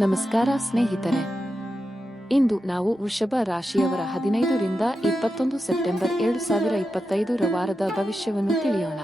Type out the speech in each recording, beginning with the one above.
ನಮಸ್ಕಾರ ಸ್ನೇಹಿತರೆ. ಇಂದು ನಾವು ವೃಷಭ ರಾಶಿಯವರ ಹದಿನೈದರಿಂದ ಇಪ್ಪತ್ತೊಂದು ಸೆಪ್ಟೆಂಬರ್ ಎರಡು ಸಾವಿರ ಇಪ್ಪತ್ತೈದರ ವಾರದ ಭವಿಷ್ಯವನ್ನು ತಿಳಿಯೋಣ.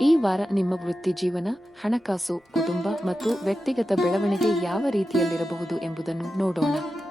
ಈ ವಾರ ನಿಮ್ಮ ವೃತ್ತಿ ಜೀವನ, ಹಣಕಾಸು, ಕುಟುಂಬ ಮತ್ತು ವ್ಯಕ್ತಿಗತ ಬೆಳವಣಿಗೆ ಯಾವ ರೀತಿಯಲ್ಲಿರಬಹುದು ಎಂಬುದನ್ನು ನೋಡೋಣ.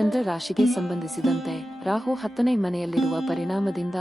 ಚಂದ್ರ ರಾಶಿಗೆ ಸಂಬಂಧಿಸಿದಂತೆ ರಾಹು ಹತ್ತನೇ ಮನೆಯಲ್ಲಿರುವ ಪರಿಣಾಮದಿಂದ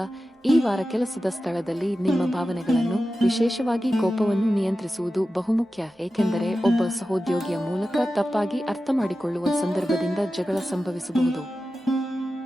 ಈ ವಾರ ಕೆಲಸದ ಸ್ಥಳದಲ್ಲಿ ನಿಮ್ಮ ಭಾವನೆಗಳನ್ನು ವಿಶೇಷವಾಗಿ ಕೋಪವನ್ನು ನಿಯಂತ್ರಿಸುವುದು ಬಹುಮುಖ್ಯ, ಏಕೆಂದರೆ ಒಬ್ಬ ಸಹೋದ್ಯೋಗಿಯ ಮೂಲಕ ತಪ್ಪಾಗಿ ಅರ್ಥ ಮಾಡಿಕೊಳ್ಳುವ ಸಂದರ್ಭದಿಂದ ಜಗಳ ಸಂಭವಿಸಬಹುದು.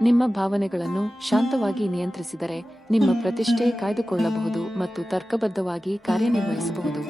ನಿಮ್ಮ ಭಾವನೆಗಳನ್ನು ಶಾಂತವಾಗಿ ನಿಯಂತ್ರಿಸಿದರೆ ನಿಮ್ಮ ಪ್ರತಿಷ್ಠೆ ಕಾಯ್ದುಕೊಳ್ಳಬಹುದು ಮತ್ತು ತರ್ಕಬದ್ಧವಾಗಿ ಕಾರ್ಯನಿರ್ವಹಿಸಬಹುದು.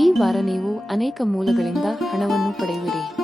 ಈ ವಾರ ನೀವು ಅನೇಕ ಮೂಲಗಳಿಂದ ಹಣವನ್ನು ಪಡೆಯುವಿರಿ.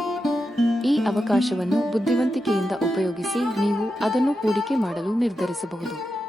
ಈ ಅವಕಾಶವನ್ನು ಬುದ್ಧಿವಂತಿಕೆಯಿಂದ ಉಪಯೋಗಿಸಿ ನೀವು ಅದನ್ನು ಹೂಡಿಕೆ ಮಾಡಲು ನಿರ್ಧರಿಸಬಹುದು.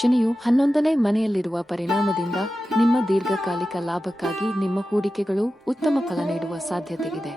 ಶನಿಯು ಹನ್ನೊಂದನೇ ಮನೆಯಲ್ಲಿರುವ ಪರಿಣಾಮದಿಂದ ನಿಮ್ಮ ದೀರ್ಘಕಾಲಿಕ ಲಾಭಕ್ಕಾಗಿ ನಿಮ್ಮ ಹೂಡಿಕೆಗಳು ಉತ್ತಮ ಫಲ ನೀಡುವ ಸಾಧ್ಯತೆಯಿದೆ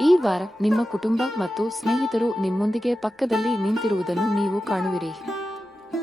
ಈ ವಾರ ನಿಮ್ಮ ಕುಟುಂಬ ಮತ್ತು ಸ್ನೇಹಿತರು ನಿಮ್ಮೊಂದಿಗೆ ಪಕ್ಕದಲ್ಲಿ ನಿಂತಿರುವುದನ್ನು ನೀವು ಕಾಣುವಿರಿ.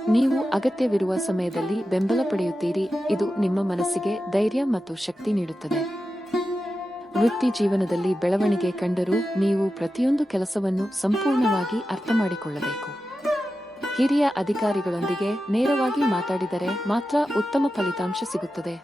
ನೀವು ಅಗತ್ಯವಿರುವ ಸಮಯದಲ್ಲಿ ಬೆಂಬಲ ಪಡೆಯುತ್ತೀರಿ. ಇದು ನಿಮ್ಮ ಮನಸ್ಸಿಗೆ ಧೈರ್ಯ ಮತ್ತು ಶಕ್ತಿ ನೀಡುತ್ತದೆ. ವೃತ್ತಿ ಜೀವನದಲ್ಲಿ ಬೆಳವಣಿಗೆ ಕಂಡರೂ ನೀವು ಪ್ರತಿಯೊಂದು ಕೆಲಸವನ್ನು ಸಂಪೂರ್ಣವಾಗಿ ಅರ್ಥ ಮಾಡಿಕೊಳ್ಳಬೇಕು ಹಿರಿಯ ಅಧಿಕಾರಿಗಳೊಂದಿಗೆ ನೇರವಾಗಿ ಮಾತಾಡಿದರೆ ಮಾತ್ರ ಉತ್ತಮ ಫಲಿತಾಂಶ ಸಿಗುತ್ತದೆ.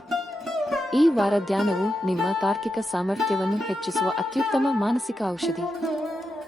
ಈ ವಾರ ಧ್ಯಾನವು ನಿಮ್ಮ ತಾರ್ಕಿಕ ಸಾಮರ್ಥ್ಯವನ್ನು ಹೆಚ್ಚಿಸುವ ಅತ್ಯುತ್ತಮ ಮಾನಸಿಕ ಔಷಧಿ.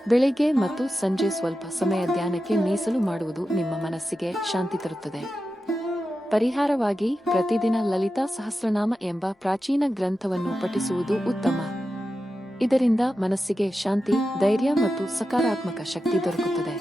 ಬೆಳಿಗ್ಗೆ ಮತ್ತು ಸಂಜೆ ಸ್ವಲ್ಪ ಸಮಯ ಧ್ಯಾನಕ್ಕೆ ಮೀಸಲು ಮಾಡುವುದು ನಿಮ್ಮ ಮನಸ್ಸಿಗೆ ಶಾಂತಿ ತರುತ್ತದೆ. ಪರಿಹಾರವಾಗಿ ಪ್ರತಿದಿನ ಲಲಿತಾ ಸಹಸ್ರನಾಮ ಎಂಬ ಪ್ರಾಚೀನ ಗ್ರಂಥವನ್ನು ಪಠಿಸುವುದು ಉತ್ತಮ. ಇದರಿಂದ ಮನಸ್ಸಿಗೆ ಶಾಂತಿ, ಧೈರ್ಯ ಮತ್ತು ಸಕಾರಾತ್ಮಕ ಶಕ್ತಿ ದೊರಕುತ್ತದೆ.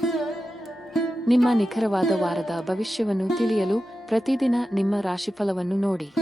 ನಿಮ್ಮ ನಿಖರವಾದ ವಾರದ ಭವಿಷ್ಯವನ್ನು ತಿಳಿಯಲು ಪ್ರತಿದಿನ ನಿಮ್ಮ ರಾಶಿಫಲವನ್ನು ನೋಡಿ.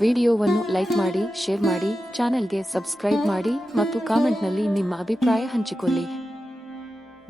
ವಿಡಿಯೋವನ್ನು ಲೈಕ್ ಮಾಡಿ, ಶೇರ್ ಮಾಡಿ, ಚಾನೆಲ್ಗೆ ಸಬ್ಸ್ಕ್ರೈಬ್ ಮಾಡಿ ಮತ್ತು ಕಾಮೆಂಟ್ನಲ್ಲಿ ನಿಮ್ಮ ಅಭಿಪ್ರಾಯ ಹಂಚಿಕೊಳ್ಳಿ.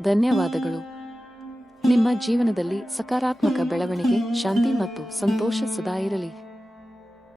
ಧನ್ಯವಾದಗಳು. ನಿಮ್ಮ ಜೀವನದಲ್ಲಿ ಸಕಾರಾತ್ಮಕ ಬೆಳವಣಿಗೆ ಶಾಂತಿ ಮತ್ತು ಸಂತೋಷ ಸದಾ ಇರಲಿ.